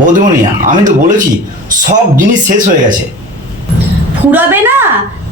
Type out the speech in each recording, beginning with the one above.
বৌদিমণি আমি তো বলেছি সব জিনিস শেষ হয়ে গেছে। ফুরাবে না?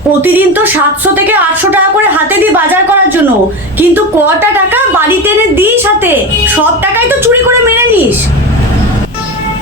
প্রতিদিন তো সাতশো থেকে আটশো টাকা করে হাতে দিই বাজার করার জন্য। কিন্তু কটা টাকা বাড়িতে এনে দিই সাথে সব টাকাই তো চুরি করে মেরে নিস।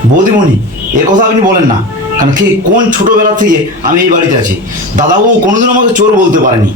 বৌদিমণি এ কথা আপনি বলেন না। কারণ কি কোন ছোটবেলা থেকে আমি এই বাড়িতে আছি? দাদাবাবু কোনোদিন আমাকে চোর বলতে পারেনি।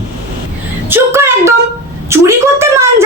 চুপ কর একদম। চুরি মান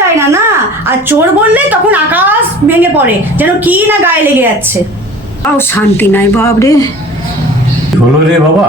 যায় না না? আর চোর বললে তখন আকাশ ভেঙে পড়ে যেন কি না গায়ে লেগে যাচ্ছে। তাও শান্তি নাই বাবরে হলো রে বাবা।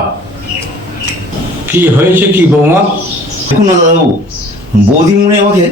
কি হয়েছে কি বৌমা? দেখুন না দাদাবাবু বৌদিমণি আমাকে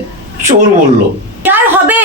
চোর বলল। আর হবে?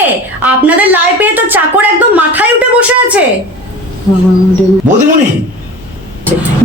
আপনাদের লাইফে তো চাকর একদম মাথায় উঠে বসে আছে। বৌদিমণি!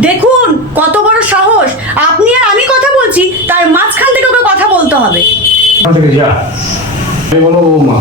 দেখুন কত বড় সাহস। আপনি আর আমি কথা বলছি তার মাঝখান থেকে ওকে কথা বলতে হবে। যা। আমি বলো বৌমা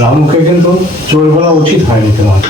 রামুকে কিন্তু চোর বলা উচিত হয়নি তোমার।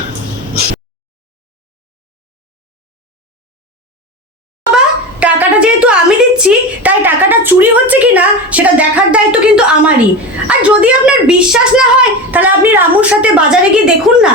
টাকাটা যেহেতু আমি দিচ্ছি তাই টাকাটা চুরি হচ্ছে কিনা সেটা দেখার দায়িত্ব কিন্তু আমারই। আর যদি আপনার বিশ্বাস না হয় তাহলে আপনি রামুর সাথে বাজারে গিয়ে দেখুন না।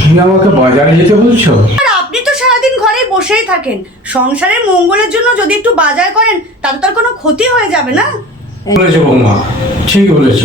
তুমি আমাকে বাজারে যেতে বলছো? আর আপনি তো সারাদিন ঘরে বসেই থাকেন। সংসারের মঙ্গলের জন্য যদি একটু বাজার করেন তাতে তো আর কোনো ক্ষতি হয়ে যাবে না। বলেছ বৌমা ঠিক বলেছ।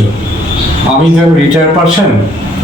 আমি তো রিটায়ার পারসন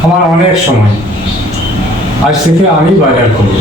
আমার অনেক সময়। আজ থেকে আমি বাজার করব।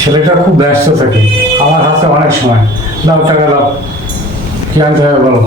ছেলেটা খুব ব্যস্ত থাকে। আমার হাতে অনেক সময়। দাও টাকা দাও। কি আনতে হবে বলো?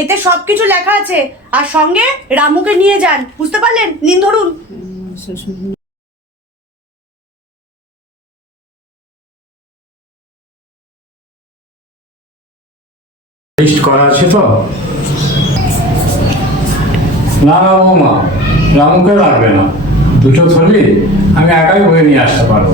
এতে সব কিছু লেখা আছে। আর সঙ্গে রামুকে নিয়ে যান। বুঝতে পারলেন? নিন ধরুন। লিস্ট করা আছে তো? না না বৌমা রামুকে লাগবে না। দুটো থলি আমি একাই বয়ে নিয়ে আসতে পারব।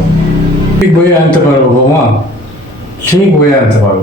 ঠিক বয়ে আনতে পারব বৌমা? ঠিক বয়ে আনতে পারব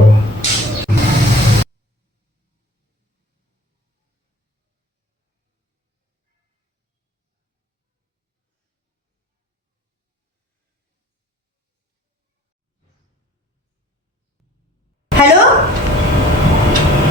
হ্যালো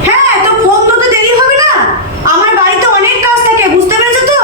হ্যাঁ তো ফোন ধরতে দেরি হবে না আমার বাড়িতে অনেক কাজ থাকে বুঝতে পেরেছ তো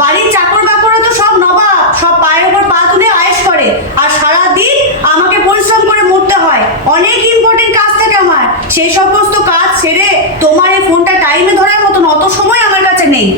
বাড়ির চাকর বাকররা তো সব নবাব সব পায়ের ওপর পা তুলে আয়েস করে আর সারা দিন আমাকে পরিশ্রম করে মরতে হয় অনেক ইম্পর্টেন্ট কাজ থাকে আমার সেই সমস্ত কাজ ছেড়ে তোমার এই ফোনটা টাইমে ধরার মতন অত সময় আমার কাছে নেই।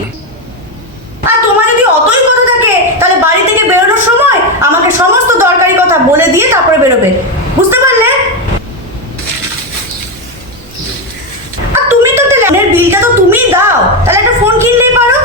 আর তোমার যদি অতই কথা থাকে, তাহলে বাড়ি থেকে বেরোনোর সময় আমাকে সমস্ত দরকারি কথা বলে দিয়ে তারপরে বেরোবে। বুঝতে পারলে? আর তুমি তো টেলিফোনের বিলটা তো তুমিই দাও। তাহলে একটা ফোন কিনলেই পারো।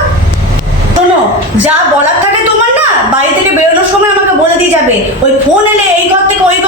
শোনো, যা বলার থাকে তোমার না, বাড়ি থেকে বেরোনোর সময় আমাকে বলে দিয়ে যাবে। ওই ফোন এলে এই ঘর থেকে ওই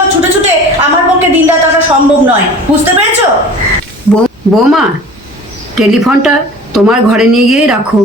আমার পক্ষে দিন রাত আসা সম্ভব নয়। বুঝতে পেরেছ? বৌমা টেলিফোনটা তোমার ঘরে নিয়ে গিয়ে রাখো।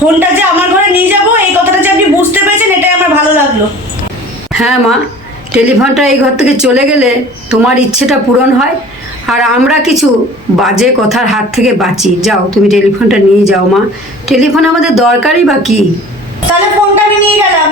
ফোনটা যে আমার ঘরে নিয়ে যাব এই কথাটা যে আপনি বুঝতে পেরেছেন এটাই আমার ভালো লাগল। হ্যাঁ মা টেলিফোনটা এই ঘর থেকে চলে গেলে তোমার ইচ্ছেটা পূরণ হয়। আর আমরা কিছু বাজে কথার হাত থেকে বাঁচি। যাও তুমি টেলিফোনটা নিয়ে যাও মা। টেলিফোন আমাদের দরকারই বা কি? তাহলে ফোনটা আমি নিয়ে গেলাম।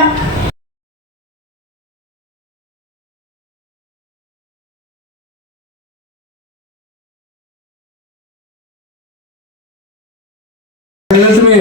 গেলে তুমি?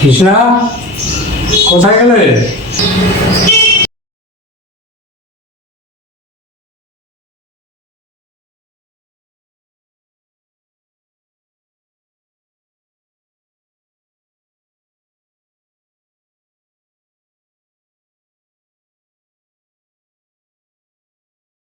কৃষ্ণা, কোথায় গেলে?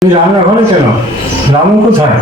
রান্নাঘরে কেন? রামু কোথায়?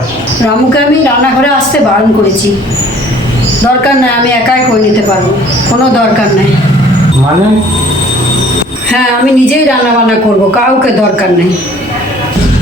রামুকে আমি রান্নাঘরে আসতে বারণ করেছি। দরকার নাই আমি একাই করে নিতে পারব? কোনো দরকার নাই। মানে? হ্যাঁ আমি নিজেই রান্না বান্না করব কাউকে দরকার নেই।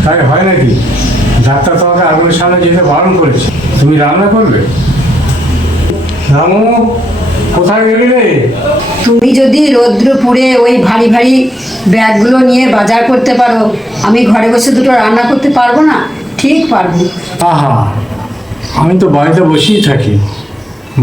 তাই হয় নাকি? ডাক্তার তোমাকে আগুনের সামনে যেতে বারণ করেছে। তুমি রান্না করবে? রামু কোথায় গেলি রে? তুমি যদি রৌদ্রপুরে ওই ভারী ভারী ব্যাগগুলো নিয়ে বাজার করতে পারো আমি ঘরে বসে দুটো রান্না করতে পারব না? ঠিক পারব। আহা আমি তো বাড়িতে বসেই থাকি।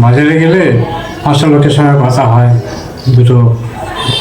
বাজারে গেলে পাঁচটা লোকের সঙ্গে কথা হয় দুটো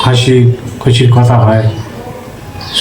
হাসি খুশির কথা হয়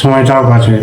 সময়টাও কাটে।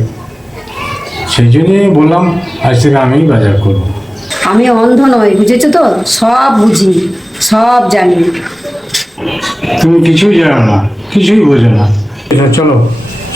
সেই জন্যই বললাম আজ থেকে আমিই বাজার করব। আমি অন্ধ নই বুঝেছ তো? সব বুঝি সব জানি। তুমি কিছুই জানো না কিছুই বোঝো না। এটা চলো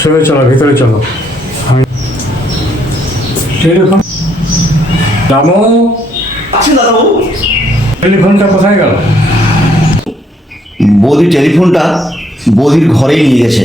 চলে চলো ভিতরে চলো। আমি টেলিফোন রামু? আচ্ছা দাদাবাবু টেলিফোনটা কোথায় গেল? বৌদি টেলিফোনটা বৌদির ঘরেই নিয়ে গেছে।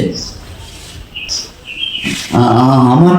আমার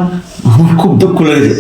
আমার খুব দুঃখ লেগেছে,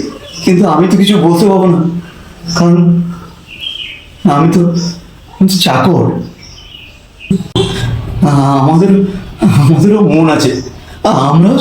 কিন্তু আমি তো কিছু বলতে পারব না, কারণ আমি তো চাকর। আমাদের, আমাদেরও মন আছে আমরা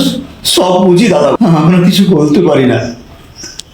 সব বুঝি দাদা, আমরা কিছু বলতে পারি না,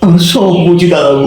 আমরা সব বুঝি দাদাবু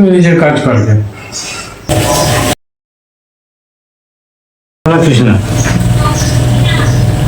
তুমি নিজের কাজ করবে। রাখিস না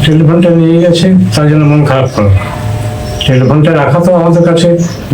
টেলিফোনটা নিয়ে গেছে তার জন্য মন খারাপ করো। টেলিফোনটা রাখা তো আমাদের কাছে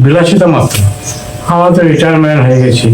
বিলাসিতা মাত্র। আমরা তো রিটায়ারমেন্ট হয়ে গেছি।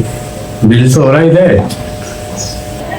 বিল তো ওরাই দেয়।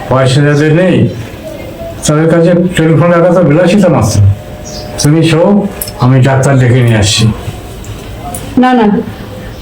পয়সা যাদের নেই তাদের কাছে টেলিফোন রাখা তো বিলাসিতা মাত্র। তুমি শো আমি ডাক্তার ডেকে নিয়ে আসছি। না না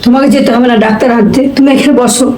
তোমাকে যেতে হবে না, ডাক্তার হাঁটতে তুমি এখানে বসো।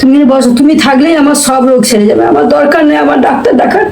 তুমি এখানে বসো। তুমি থাকলেই আমার সব রোগ সেরে যাবে। আমার দরকার নেই আমার ডাক্তার দেখার।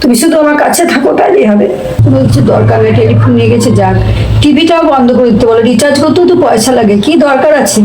তুমি শুধু আমার কাছে থাকো তাইলেই হবে। তুমি কিছু দরকার নেই, টেলিফোন নিয়ে গেছে, যাক। টিভিটাও বন্ধ করে দিতে বলো। রিচার্জ করতেও তো পয়সা লাগে। কি দরকার আছে?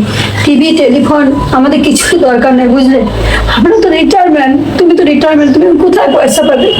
টিভি, টেলিফোন, আমাদের কিছুই দরকার নেই, বুঝলে? আমরা তো রিটায়ারমেন্ট তুমি তো রিটায়ারমেন্ট তুমি কোথায় পয়সা পাবে?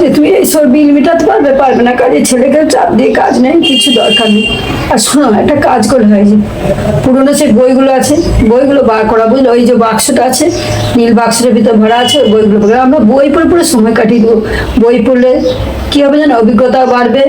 যে তুমি এইসব বিল মেটাতে পারবে? পারবে না। কাজে ছেলেকে চাপ দিয়ে কাজ নেই, কিছু দরকার নেই। আর শোনো একটা কাজ করে হয়েছে পুরোনো যে বইগুলো আছে, বইগুলো বার করা বুঝলো? ওই যে বাক্সটা আছে, নীল বাক্সটার ভিতর ভরা আছে, ওই বইগুলো আমরা বই পড়ে পড়ে সময় কাটিয়ে দেবো। বই পড়লে কি হবে জানো? অভিজ্ঞতা বাড়বে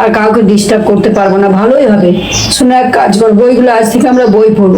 আর কাউকে ডিস্টার্ব করতে পারব না। ভালোই হবে। শুনে, এক কাজ কর। বইগুলো আজ থেকে আমরা বই পড়ব।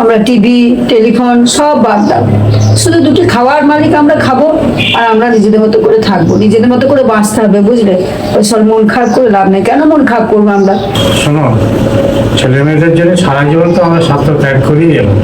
আমরা টিভি, টেলিফোন সব বাদ দাও। শুধু দুটি খাওয়ার মালিক আমরা খাব আর আমরা নিজেদের মতো করে থাকব। নিজেদের মতো করে বাঁচতে হবে বুঝলে? ওই সব মন খারাপ করে লাভ নেই। কেন মন খারাপ করব আমরা? শোনো, ছেলে মেয়েদের জন্য সারা জীবন তো আমরা স্বাস্থ্য ত্যাগ করেই এলাম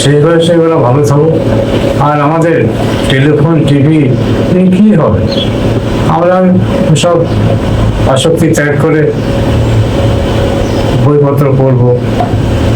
সেই বয়সে ওরা ভালো থাকো আর আমাদের টেলিফোন, টিভি, এই কী হবে? আমরা সব আসক্তি ত্যাগ করে বইপত্র পড়ব,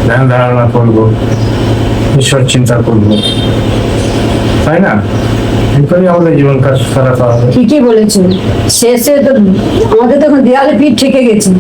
ধ্যান ধারণা করব, ঈশ্বর চিন্তা করব। তাই না? এই আমাদের জীবন কাজ হবে ঠিকই বলেছ শেষে তো আমাদের তো এখন দেয়ালে পিঠ ঠেকে গেছে।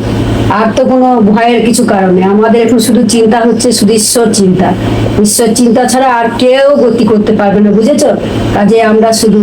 আর তো কোনো ভয়ের কিছু কারণ আমাদের এখন শুধু চিন্তা হচ্ছে, শুধু ঈশ্বর চিন্তা। ঈশ্বর চিন্তা ছাড়া আর কেউ গতি করতে পারবে না, বুঝেছ? কাজে আমরা শুধু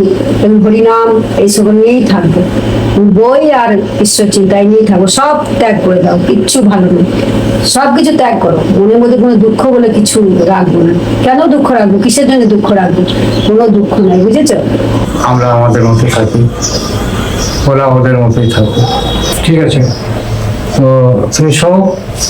হরিনাম এইসব নিয়েই থাকব। বই আর ঈশ্বর চিন্তায় নিয়েই থাকব। সব ত্যাগ করে দাও, কিচ্ছু ভালো নেই। সব কিছু ত্যাগ করো। মনের মধ্যে কোনো দুঃখ বলে কিছু রাখব না। কেন দুঃখ রাখব? কিসের জন্য দুঃখ রাখব? কোনো দুঃখ নাই, বুঝেছ? আমরা আমাদের মতো থাকি। ওরা আমাদের মতোই থাকবে ঠিক আছে? তো তুমি সব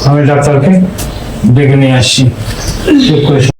আমি ডাক্তারকে ডেকে নিয়ে আসছি। চেক করে